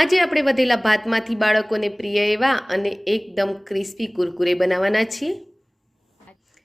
આજે આપણે વધેલા ભાતમાંથી બાળકોને પ્રિય એવા અને એકદમ ક્રિસ્પી કુરકુરે બનાવવાના છીએ.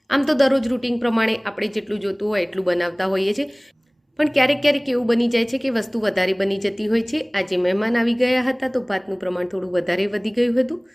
આમ તો દરરોજ રૂટીન પ્રમાણે આપણે જેટલું જોતું હોય એટલું બનાવતા હોઈએ છીએ. પણ ક્યારેક ક્યારેક એવું બની જાય છે કે વસ્તુ વધારે બની જતી હોય છે. આજે મહેમાન આવી ગયા હતા તો ભાતનું પ્રમાણ થોડું વધારે વધી ગયું હતું.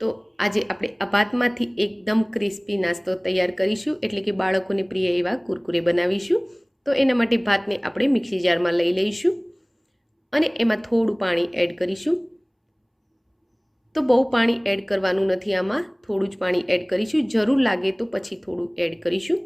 તો આજે આપણે આ ભાતમાંથી એકદમ ક્રિસ્પી નાસ્તો તૈયાર કરીશું. એટલે કે બાળકોને પ્રિય એવા કુરકુરે બનાવીશું. તો એના માટે ભાતને આપણે મિક્સી જારમાં લઈ લઈશું. અને એમાં થોડું પાણી એડ કરીશું. તો બહુ પાણી એડ કરવાનું નથી આમાં, થોડું જ પાણી એડ કરીશું. જરૂર લાગે તો પછી થોડું એડ કરીશું.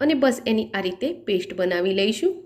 અને બસ એની આ રીતે પેસ્ટ બનાવી લઈશું.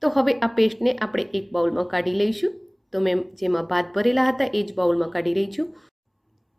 તો હવે આ પેસ્ટને આપણે એક બાઉલમાં કાઢી લઈશું. તો મેં જેમાં ભાત ભરેલા હતા એ જ બાઉલમાં કાઢી રહી છું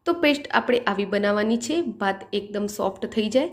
તો પેસ્ટ આપણે આવી બનાવવાની છે. ભાત એકદમ સોફ્ટ થઈ જાય.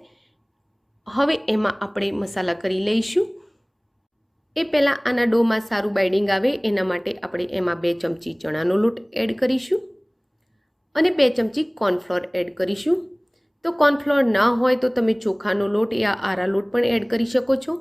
હવે એમાં આપણે મસાલા કરી લઈશું. એ પહેલાં આના ડોમાં સારું બાઇડિંગ આવે એના માટે આપણે એમાં બે ચમચી ચણાનો લોટ એડ કરીશું અને બે ચમચી કોર્નફ્લોર એડ કરીશું. તો કોર્નફ્લોર ના હોય તો તમે ચોખાનો લોટ યા આરા લોટ પણ એડ કરી શકો છો.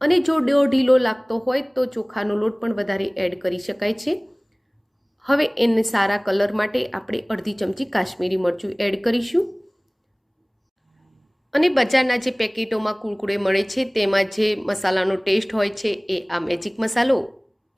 અને જો ડો ઢીલો લાગતો હોય તો ચોખાનો લોટ પણ વધારે એડ કરી શકાય છે. હવે એને સારા કલર માટે આપણે અડધી ચમચી કાશ્મીરી મરચું એડ કરીશું. અને બજારના જે પેકેટોમાં કુરકુરે મળે છે, તેમાં જે મસાલાનો ટેસ્ટ હોય છે, એ આ મેજિક મસાલો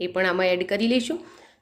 એ પણ આમાં એડ કરી લઈશું.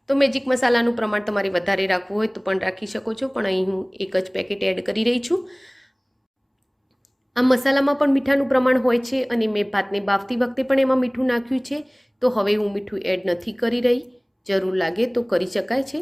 તો મેજિક મસાલાનું પ્રમાણ તમારે વધારે રાખવું હોય તો પણ રાખી શકો છો, પણ અહીં હું એક જ પેકેટ એડ કરી રહી છું. આ મસાલામાં પણ મીઠાનું પ્રમાણ હોય છે અને મેં ભાતને બાફતી વખતે પણ એમાં મીઠું નાખ્યું છે. તો હવે હું મીઠું એડ નથી કરી રહી. જરૂર લાગે તો કરી શકાય છે.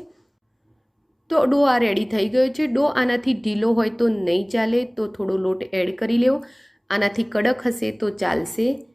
તો ડો આ રેડી થઈ ગયો છે. ડો આનાથી ઢીલો હોય તો નહીં ચાલે, તો થોડો લોટ એડ કરી લેવો. આનાથી કડક હશે તો ચાલશે.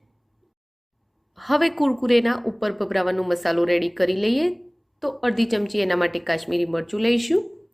હવે કુરકુરેના ઉપર પભરાવાનો મસાલો રેડી કરી લઈએ. તો અડધી ચમચી એના માટે કાશ્મીરી મરચું લઈશું.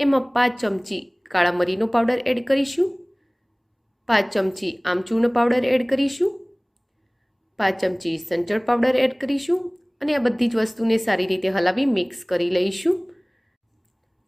એમાં પાંચ ચમચી કાળા મરીનો પાવડર એડ કરીશું. પાંચ ચમચી આમચૂર્ણ પાવડર એડ કરીશું. પાંચ ચમચી સંચળ પાવડર એડ કરીશું. અને આ બધી જ વસ્તુને સારી રીતે હલાવી મિક્સ કરી લઈશું.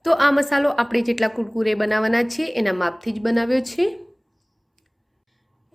તો આ મસાલો આપણે જેટલા કુરકુરે બનાવવાના છે, એના માપથી જ બનાવ્યો છે.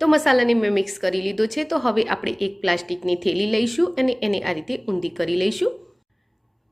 તો મસાલાને મેં મિક્સ કરી લીધો છે, તો હવે આપણે એક પ્લાસ્ટિકની થેલી લઈશું અને એને આ રીતે ઊંધી કરી લઈશું.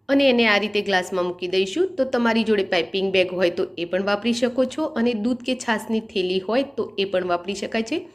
અને એને આ રીતે ગ્લાસમાં મૂકી દઈશું. તો તમારી જોડે પાઇપિંગ બેગ હોય તો એ પણ વાપરી શકો છો અને દૂધ કે છાશની થેલી હોય તો એ પણ વાપરી શકાય છે.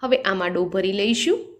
હવે આમાં ડો ભરી લઈશું.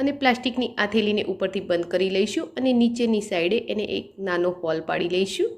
અને પ્લાસ્ટિકની આ થેલીને ઉપરથી બંધ કરી લઈશું અને નીચેની સાઈડે એને એક નાનો હોલ પાડી લઈશું.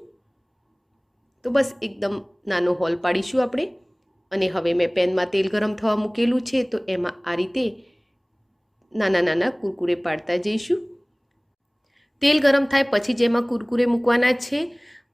તો બસ એકદમ નાનો હોલ પાડીશું આપણે. અને હવે મેં પેનમાં તેલ ગરમ થવા મૂકેલું છે, તો એમાં આ રીતે નાના નાના કુરકુરે પાડતા જઈશું. તેલ ગરમ થાય પછી જ એમાં કુરકુરે મૂકવાના છે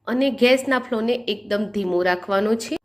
અને ગેસના ફ્લોને એકદમ ધીમો રાખવાનો છે.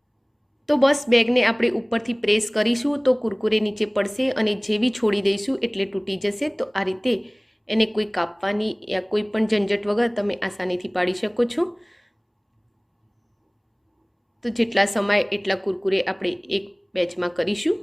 તો બસ બેગને આપણે ઉપરથી પ્રેસ કરીશું તો કુરકુરે નીચે પડશે અને જેવી છોડી દઈશું એટલે તૂટી જશે. તો આ રીતે એને કોઈ કાપવાની યા કોઈ પણ ઝંઝટ વગર તમે આસાનીથી પાડી શકો છો. તો જેટલા સમય એટલા કુરકુરે આપણે એક બેચમાં કરીશું.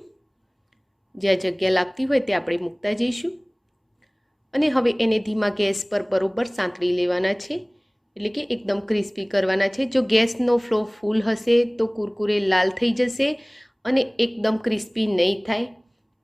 જ્યાં જગ્યા લાગતી હોય તે આપણે મૂકતા જઈશું. અને હવે એને ધીમા ગેસ પર બરોબર સાંતળી લેવાના છે. એટલે કે એકદમ ક્રિસ્પી કરવાના છે. જો ગેસનો ફ્લો ફૂલ હશે તો કુરકુરે લાલ થઈ જશે અને એકદમ ક્રિસ્પી નહીં થાય.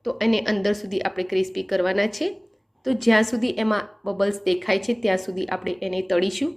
તો એને અંદર સુધી આપણે ક્રિસ્પી કરવાના છે. તો જ્યાં સુધી એમાં બબલ્સ દેખાય છે, ત્યાં સુધી આપણે એને તળીશું.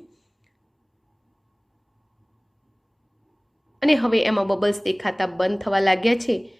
અને હવે એમાં બબલ્સ દેખાતા બંધ થવા લાગ્યા છે.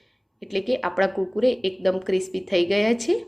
એટલે કે આપણા કુરકુરે એકદમ ક્રિસ્પી થઈ ગયા છે.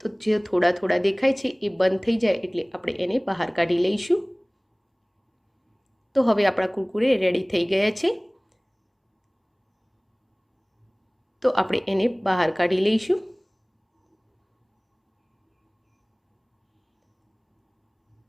તો જે થોડા થોડા દેખાય છે એ બંધ થઈ જાય એટલે આપણે એને બહાર કાઢી લઈશું. તો હવે આપણા કુરકુરે રેડી થઈ ગયા છે. તો આપણે એને બહાર કાઢી લઈશું.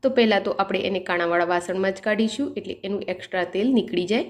તો પહેલાં તો આપણે એને કાણાવાળા વાસણમાં જ કાઢીશું એટલે એનું એક્સ્ટ્રા તેલ નીકળી જાય.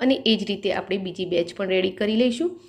અને એ જ રીતે આપણે બીજી બેચ પણ રેડી કરી લઈશું.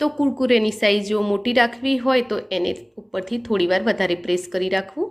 તો કુરકુરેની સાઇઝ જો મોટી રાખવી હોય તો એને ઉપરથી થોડીવાર વધારે પ્રેસ કરી રાખવું.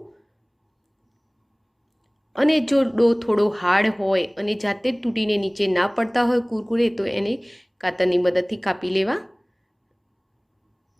અને જો ડો થોડો હાર્ડ હોય અને જાતે તૂટીને નીચે ના પડતા હોય કુરકુરે, તો એને કાતરની મદદથી કાપી લેવા.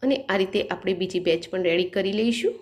અને આ રીતે આપણે બીજી બેચ પણ રેડી કરી લઈશું.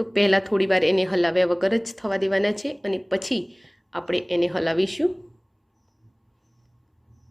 તો પહેલાં થોડી વાર એને હલાવ્યા વગર જ થવા દેવાના છે અને પછી આપણે એને હલાવીશું.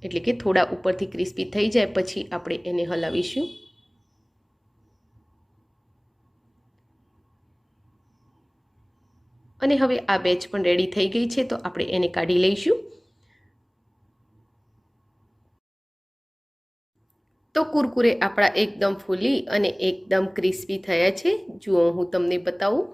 એટલે કે થોડા ઉપરથી ક્રિસ્પી થઈ જાય પછી આપણે એને હલાવીશું. અને હવે આ બેચ પણ રેડી થઈ ગઈ છે તો આપણે એને કાઢી લઈશું. તો કુરકુરે આપણા એકદમ ફૂલી અને એકદમ ક્રિસ્પી થયા છે. જુઓ, હું તમને બતાવું.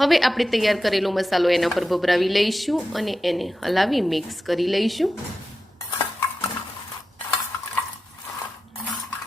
હવે આપણે તૈયાર કરેલો મસાલો એના પર ભભરાવી લઈશું અને એને હલાવી મિક્સ કરી લઈશું.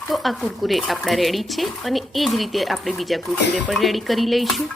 તો આ કુરકુરે આપણા રેડી છે અને એ જ રીતે આપણે બીજા કુરકુરે પણ રેડી કરી લઈશું.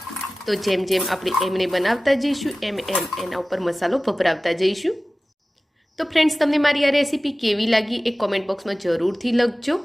તો જેમ જેમ આપણે એમને બનાવતા જઈશું, એમ એમ એના ઉપર મસાલો ભભરાવતા જઈશું. તો ફ્રેન્ડ્સ તમને મારી આ રેસીપી કેવી લાગી એ કોમેન્ટ બોક્સમાં જરૂરથી લખજો.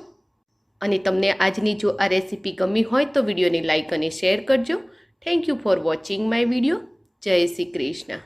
અને તમને આજની જો આ રેસીપી ગમી હોય તો વિડીયોને લાઇક અને શેર કરજો. Thank you for watching my video જય શ્રી કૃષ્ણ.